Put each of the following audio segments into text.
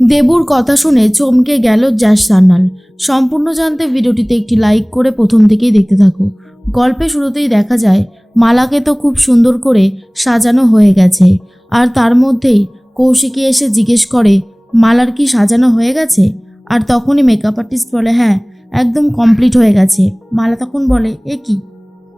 দেবুর কথা শুনে চমকে গেল জ্যাস সান্যাল। সম্পূর্ণ জানতে ভিডিওটিতে একটি লাইক করে প্রথম থেকেই দেখতে থাকো। গল্পে শুরুতেই দেখা যায়, মালাকে তো খুব সুন্দর করে সাজানো হয়ে গেছে। আর তার মধ্যেই কৌশিকী এসে জিজ্ঞেস করে, মালার কি সাজানো হয়ে গেছে? আর তখনই মেকআপ আর্টিস্ট বলে হ্যাঁ একদম কমপ্লিট হয়ে গেছে। মালা তখন বলে, এ কি?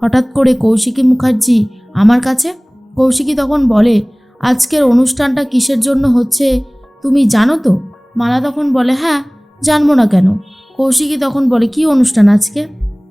হঠাৎ করে কৌশিকী মুখার্জি, আমার কাছে? কৌশিকী তখন বলে, আজকের অনুষ্ঠানটা কিসের জন্য হচ্ছে? তুমি জানো তো? মালা তখন বলে হ্যাঁ জানব না কেন? কৌশিকী তখন বলে, কি অনুষ্ঠান আজকে?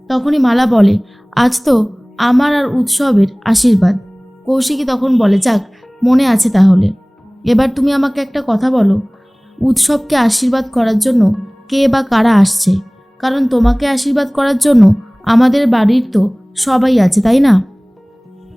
তখনই মালা বলে, আজ তো আমার আর উৎসবের আশীর্বাদ। কৌশিকী তখন বলে, যাক, মনে আছে তাহলে। এবার তুমি আমাকে একটা কথা বলো। উৎসবকে আশীর্বাদ করার জন্য কে বা কারা আসছে? কারণ তোমাকে আশীর্বাদ করার জন্য আমাদের বাড়ির তো সবাই আছে, তাই না?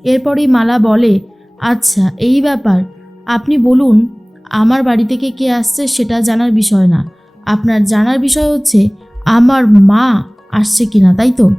এরপরই মালা বলে আচ্ছা এই ব্যাপার। আপনি বলুন আমার বাড়ি থেকে কে আসছে সেটা জানার বিষয় না। আপনার জানার বিষয় হচ্ছে, আমার মা আসছে কিনা তাই তো?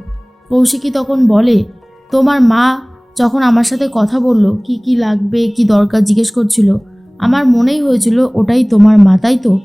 কৌশিকী তখন বলে, তোমার মা যখন আমার সাথে কথা বলল, কি কি লাগবে, কি দরকার জিজ্ঞেস করছিল, আমার মনেই হয়েছিল ওটাই তোমার মা, তাই তো?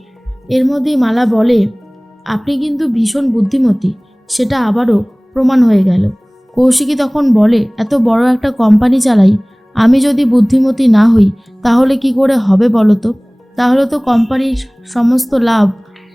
এর মধ্যেই মালা বলে, আপনি কিন্তু ভীষণ বুদ্ধিমতী, সেটা আবারও প্রমাণ হয়ে গেল। কৌশিকী তখন বলে, এত বড় একটা কোম্পানি চালাই আমি যদি বুদ্ধিমতী না হই, তাহলে কি করে হবে বলো তো তাহলে তো কোম্পানির সমস্ত লাভ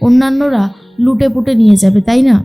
অন্যান্যরা লুটে পুটে নিয়ে যাবে, তাই না?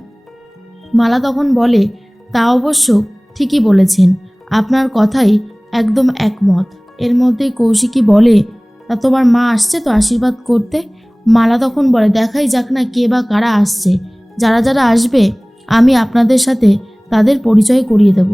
মালা তখন বলে, তা অবশ্য ঠিকই বলেছেন। আপনার কথাই একদম একমত। এর মধ্যেই কৌশিকী বলে, তা তোমার মা আসছে তো আশীর্বাদ করতে? মালা তখন বলে, দেখাই যাক না কে বা কারা আসছে। যারা যারা আসবে, আমি আপনাদের সাথে তাদের পরিচয় করিয়ে দেব।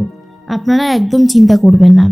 আপনারা একদম চিন্তা করবেন না।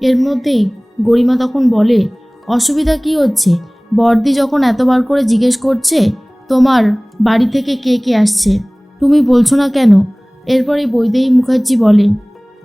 এর মধ্যেই গরিমা তখন বলে, অসুবিধা কি হচ্ছে? বর্দি যখন এতবার করে জিজ্ঞেস করছে, তোমার বাড়ি থেকে কে কে আসছে? তুমি বলছো না কেন? এরপরে বৈদেহী মুখার্জি বলে,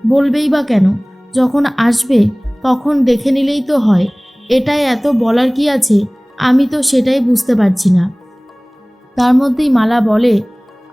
বলবেই বা কেন? যখন আসবে, তখন দেখে নিলেই তো হয়। এটাই এত বলার কি আছে? আমি তো সেটাই বুঝতে পারছি না। তার মধ্যেই মালা বলে,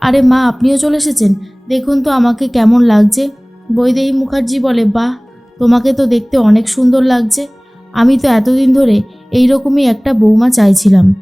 আরে মা, আপনিও চলে এসেছেন? দেখুন তো আমাকে কেমন লাগছে। বৈদেহী মুখার্জি বলে, বাহ তোমাকে তো দেখতে অনেক সুন্দর লাগছে। আমি তো এতদিন ধরে এই রকমই একটা বৌমা চাইছিলাম।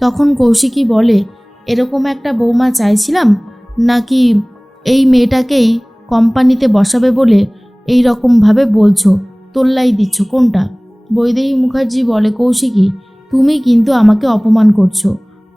তখন কৌশিকী বলে, এরকম একটা বৌমা চাইছিলাম? নাকি এই মেয়েটাকেই কোম্পানিতে বসাবে বলে এই রকমভাবে বলছো? তোল্লাই দিচ্ছ কোনটা? বৈদেহী মুখার্জি বলে, কৌশিকী, তুমি কিন্তু আমাকে অপমান করছ।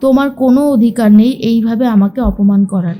তোমার কোনো অধিকার নেই এইভাবে আমাকে অপমান করার।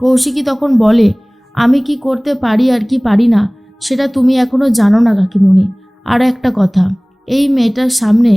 কৌশিকী তখন বলে, আমি কি করতে পারি আর কি পারি না? সেটা তুমি এখনও জানো না, কাকিমণি। আর একটা কথা, এই মেয়েটার সামনে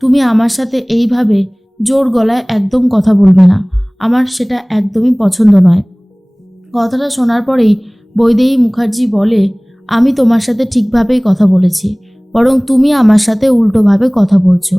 তুমি আমার সাথে এইভাবে জোর গলায় একদম কথা বলবে না। আমার সেটা একদমই পছন্দ নয়। কথাটা শোনার পরেই বৈদেহী মুখার্জি বলে, আমি তোমার সাথে ঠিকভাবেই কথা বলেছি, বরং তুমি আমার সাথে উল্টোভাবে কথা বলছো।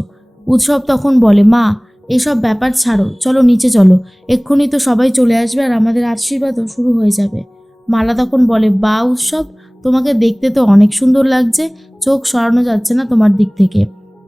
উৎসব তখন বলে, মা, এসব ব্যাপার ছাড়ো, চলো নিচে চলো, এক্ষুনি তো সবাই চলে আসবে আর আমাদের আশীর্বাদও শুরু হয়ে যাবে। মালা তখন বলে বা উৎসব তোমাকে দেখতে তো অনেক সুন্দর লাগছে, চোখ সরানো যাচ্ছে না তোমার দিক থেকে।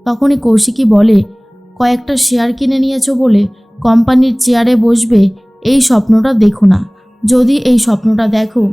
তখনই কৌশিকী বলে, কয়েকটা শেয়ার কিনে নিয়েছো বলে কোম্পানির চেয়ারে বসবে, এই স্বপ্নটা দেখো না। যদি এই স্বপ্নটা দেখো,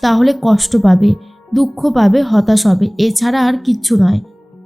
তাহলে কষ্ট পাবে, দুঃখ পাবে, হতাশ হবে, এছাড়া আর কিচ্ছু নয়।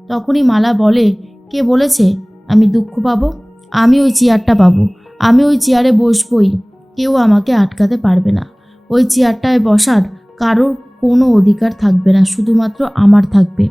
তখনই মালা বলে, কে বলেছে? আমি দুঃখ পাবো, আমি ওই চেয়ারটা পাবো, আমি ওই চেয়ারে বসবই, কেউ আমাকে আটকাতে পারবে না। ওই চেয়ারটায় বসার কারোর কোনো অধিকার থাকবে না, শুধুমাত্র আমার থাকবে।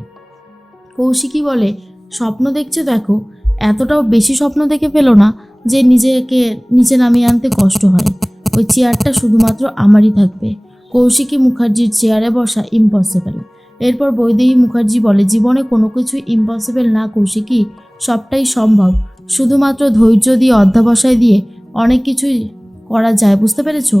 কৌশিকী বলে, স্বপ্ন দেখছে দেখো, এতটাও বেশি স্বপ্ন দেখে ফেলো না যে নিজেকে নিচে নামিয়ে আনতে কষ্ট হয়। ওই চেয়ারটা শুধুমাত্র আমারই থাকবে। কৌশিকী মুখার্জির চেয়ারে বসা ইম্পসিবল এরপর বৈদেহী মুখার্জি বলে, জীবনে কোনো কিছুই ইম্পসিবল না কৌশিকী, সবটাই সম্ভব। শুধুমাত্র ধৈর্য দিয়ে অধ্যাবসায় দিয়ে অনেক কিছুই করা যায়, বুঝতে পেরেছ?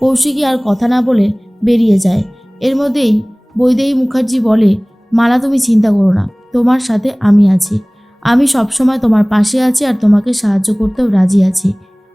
কৌশিকী আর কথা না বলে বেরিয়ে যায়। এর মধ্যেই বৈদেহী মুখার্জি বলে, মালা তুমি চিন্তা করো না, তোমার সাথে আমি আছি। আমি সবসময় তোমার পাশে আছি আর তোমাকে সাহায্য করতেও রাজি আছি।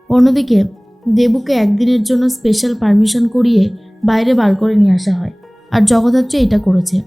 অন্যদিকে, দেবুকে একদিনের জন্য স্পেশাল পারমিশন করিয়ে বাইরে বার করে নিয়ে আসা হয় আর জগদ্ধাত্রী এটা করেছে।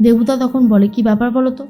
দেবতা তখন বলে, কি ব্যাপার বলো তো?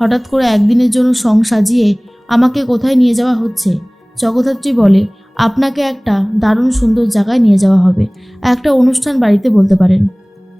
হঠাৎ করে একদিনের জন্য সং সাজিয়ে আমাকে কোথায় নিয়ে যাওয়া হচ্ছে? জগদ্ধাত্রী বলে, আপনাকে একটা দারুণ সুন্দর জায়গায় নিয়ে যাওয়া হবে। একটা অনুষ্ঠান বাড়িতে বলতে পারেন।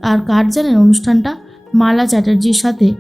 আর কার জানেন অনুষ্ঠানটা মালা চ্যাটার্জির সাথে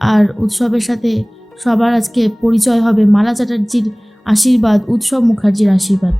আর উৎসবের সাথে সবার আজকে পরিচয় হবে মালা চ্যাটার্জির আশীর্বাদ, উৎসব মুখার্জির আশীর্বাদ।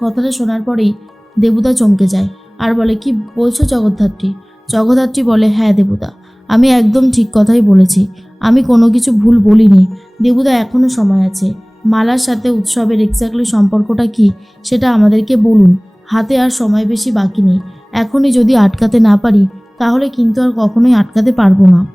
কথাটা শোনার পরেই দেবুদা চমকে যায়। আর বলে, কি বলছো জগদ্ধাত্রী? জগদ্ধাত্রী বলে হ্যাঁ দেবুদা, আমি একদম ঠিক কথাই বলেছি। আমি কোনো কিছু ভুল বলিনি। দেবুদা এখনও সময় আছে। মালার সাথে উৎসবের এক্স্যাক্টলি সম্পর্কটা কি সেটা আমাদেরকে বলুন। হাতে আর সময় বেশি বাকি নেই। এখনই যদি আটকাতে না পারি, তাহলে কিন্তু আর কখনোই আটকাতে পারব না।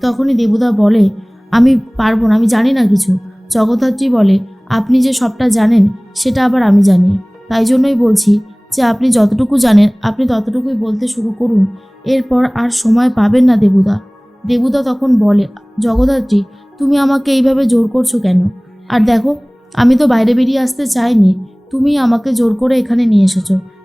তখনই দেবুদা বলে, আমি পারব না, আমি জানি না কিছু। জগদ্ধাত্রী বলে, আপনি যে সবটা জানেন, সেটা আবার আমি জানি। তাই জন্যই বলছি যে, আপনি যতটুকু জানেন, আপনি ততটুকুই বলতে শুরু করুন। এরপর আর সময় পাবেন না দেবুদা দেবুদা তখন বলে, জগদ্ধাত্রী, তুমি আমাকে এইভাবে জোর করছ কেন? আর দেখো, আমি তো বাইরে বেরিয়ে আসতে চাইনি। তুমি আমাকে জোর করে এখানে নিয়ে এসেছ।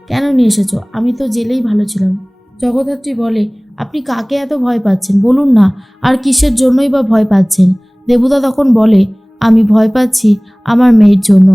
কেন নিয়ে এসেছ? আমি তো জেলেই ভালো ছিলাম। জগদ্ধাত্রী বলে, আপনি কাকে এত ভয় পাচ্ছেন? বলুন না, আর কিসের জন্যই বা ভয় পাচ্ছেন? দেবুদা তখন বলে, আমি ভয় পাচ্ছি আমার মেয়ের জন্য।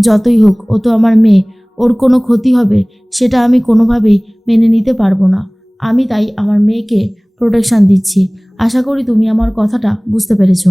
যতই হোক, ও তো আমার মেয়ে, ওর কোনো ক্ষতি হবে, সেটা আমি কোনোভাবেই মেনে নিতে পারব না। আমি তাই আমার মেয়েকে প্রোটেকশান দিচ্ছি। আশা করি তুমি আমার কথাটা বুঝতে পেরেছ।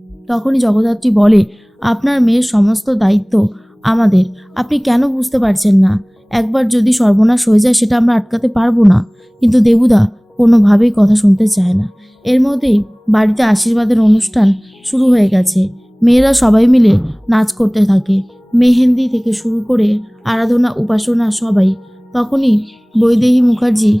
তখনই জগদ্ধাত্রী বলে, আপনার মেয়ের সমস্ত দায়িত্ব আমাদের। আপনি কেন বুঝতে পারছেন না? একবার যদি সর্বনাশ হয়ে যায় সেটা আমরা আটকাতে পারব না। কিন্তু দেবুদা কোনোভাবেই কথা শুনতে চায় না। এর মধ্যেই বাড়িতে আশীর্বাদের অনুষ্ঠান শুরু হয়ে গেছে। মেয়েরা সবাই মিলে নাচ করতে থাকে। মেহেন্দি থেকে শুরু করে আরাধনা, উপাসনা সবাই। তখনই বৈদেহী মুখার্জি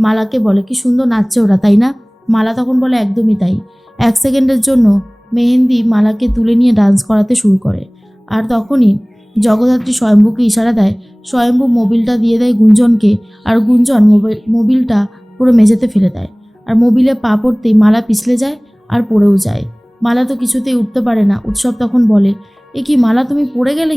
মালাকে বলে, কি সুন্দর নাচছে ওরা, তাই না? মালা তখন বলে, একদমই তাই। এক সেকেন্ডের জন্য মেহেন্দি মালাকে তুলে নিয়ে ডান্স করাতে শুরু করে। আর তখনই জগদ্ধাত্রী স্বয়ম্ভুকে ইশারা দেয় স্বয়ম্ভু মোবিলটা দিয়ে দেয় গুঞ্জনকে, আর গুঞ্জন মোবাইল মোবিলটা পুরো মেঝেতে ফেলে দেয়। আর মোবিলে পা পড়তেই মালা পিছলে যায় আর পড়েও যায়। মালা তো কিছুতেই উঠতে পারে না, উৎসব তখন বলে, এ কি মালা তুমি পড়ে গেলে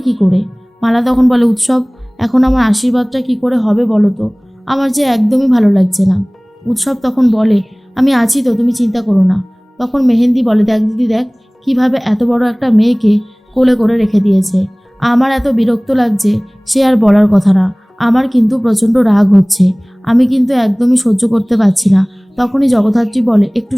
কি করে? মালা তখন বলে, উৎসব, এখন আমার আশীর্বাদটা কি করে হবে বলো তো? আমার যে একদমই ভালো লাগছে না। উৎসব তখন বলে, আমি আছি তো, তুমি চিন্তা করো না। তখন মেহেন্দি বলে, দেখ দিদি, দেখ, কীভাবে এত বড় একটা মেয়েকে কোলে করে রেখে দিয়েছে। আমার এত বিরক্ত লাগছে, সে আর বলার কথা না। আমার কিন্তু প্রচণ্ড রাগ হচ্ছে। আমি কিন্তু একদমই সহ্য করতে পারছি না। তখনই জগদ্ধাত্রী বলে, একটু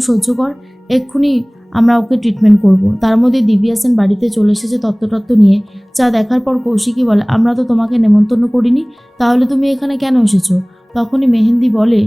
সহ্য কর, এক্ষুনি আমরা ওকে ট্রিটমেন্ট করব। তার মধ্যে দিব্যা সেন বাড়িতে চলে এসেছে তত্ত্বতত্ত্ব নিয়ে। যা দেখার পর কৌশিকী বলে, আমরা তো তোমাকে নেমন্তন্ন করিনি, তাহলে তুমি এখানে কেন এসেছ? তখনই মেহেন্দি বলে,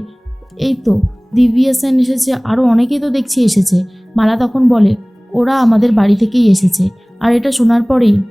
এই তো, দিব্যা সেন এসেছে আরও অনেকেই তো দেখছি এসেছে। মালা তখন বলে, ওরা আমাদের বাড়ি থেকেই এসেছে। আর এটা শোনার পরেই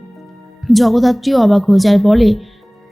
জগদ্ধাত্রীও অবাক হয়ে যায়, বলে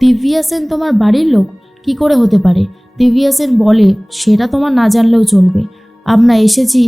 দিব্যা সেন তোমার বাড়ির লোক? কি করে হতে পারে? দিব্যা সেন বলে, সেটা তোমার না জানলেও চলবে। আমরা এসেছি,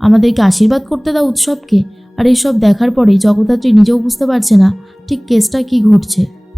আমাদেরকে আশীর্বাদ করতে দাও উৎসবকে। আর এইসব দেখার পরে জগদ্ধাত্রী নিজেও বুঝতে পারছে না, ঠিক কেসটা কি ঘটছে।